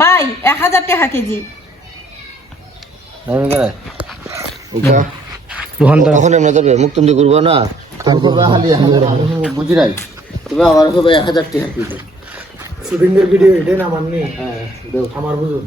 ভাই এক হাজার টাকা কেজি। এমনি করবে মুখ তুমি করব না। বুঝি নাই? তুমি আমার করবে এক হাজার টাকা দিবে শুটিং এর ভিডিও এটাই না মাননি হ্যাঁ দেও। আমার বুঝুন।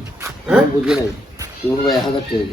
আমি বুঝি নাই। তুমি এক হাজার টাকা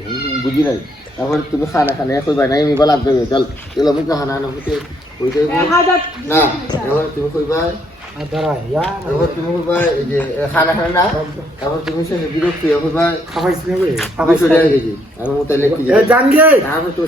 বুঝি নাই। তারপরে তুমি খানা খানা কইবা নাই আমি বলা লাগবে চল চলো খানা খানা হতে ওই যাইব না তুমি কইবা এবার তুমি কইবা এই যে খানা খানা না তারপর তুমি সে বিরক্ত হয়ে কইবা খাবাইছ আমি লেখি এ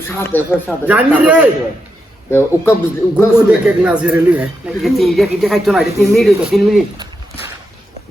সাথে এবার সাথে জানি রে। উকা উকা তিন এটা না এটা মিনিট হইতো তিন মিনিট।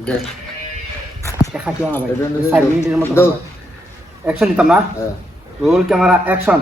দেখ। এটা খাইতো না ভাই এটা হলো মিনিটের মতো দাও। অ্যাকশন নিতাম না? হ্যাঁ। Roll camera action.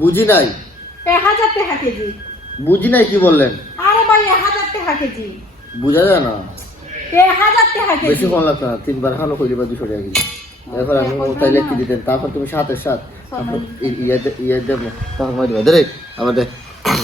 বুঝি নাই? এক হাজার টাকা কেজি। বুঝি নাই কি বললেন? আরে ভাই এক হাজার টাকা কেজি। বুঝা যায় না? এক হাজার টাকা বেশি কেজি কম লাগতো না তিনবার খালো কইলে বা দুশো টাকা কেজি। এরপর আমি দিতেন তারপর তুমি সাথে সাত। তারপর ইয়ে ইয়ে তখন মারি দিবা। আবার দেখ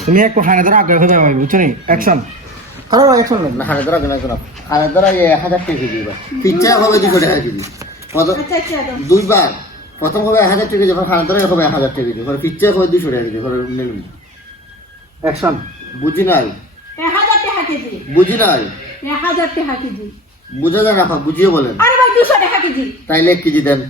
তুমি এক হানে ধরে আগে হয়ে যাবে বুঝছ নি? অ্যাকশন আরে অ্যাকশন না হানে ধরা কেন না হানে ধরা এক হাজার টাকা কেজি এবার। পিচ্ছা হবে দুশো টাকা কেজি। প্রথম আচ্ছা আচ্ছা। দুইবার। প্রথম হবে এক হাজার টাকা কেজি হানে ধরা হবে এক হাজার টাকা কেজি পরে পিচ্ছা হবে দুশো টাকা পরে নেবেন অ্যাকশন বুঝি নাই? বুঝি নাই? বুঝা যায় না বুঝিয়ে বলেন। আরে ভাই দুশো টাকা কেজি। তাইলে এক কেজি দেন।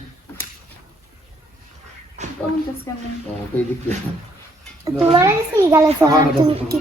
তোমার গেল তুমি কি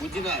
বুঝি নাই?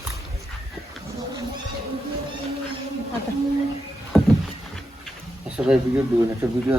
व्हिडिओ देऊ नका व्हिडिओ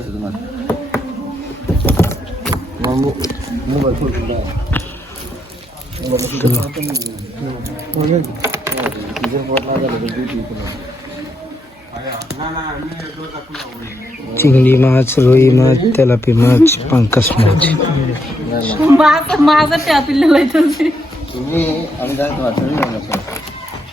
चिंगडी माछ रोई माछ तेलापी माछ पंकज माछ।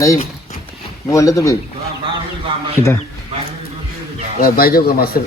नाही बोलले तुम्ही. বাইরে মাছের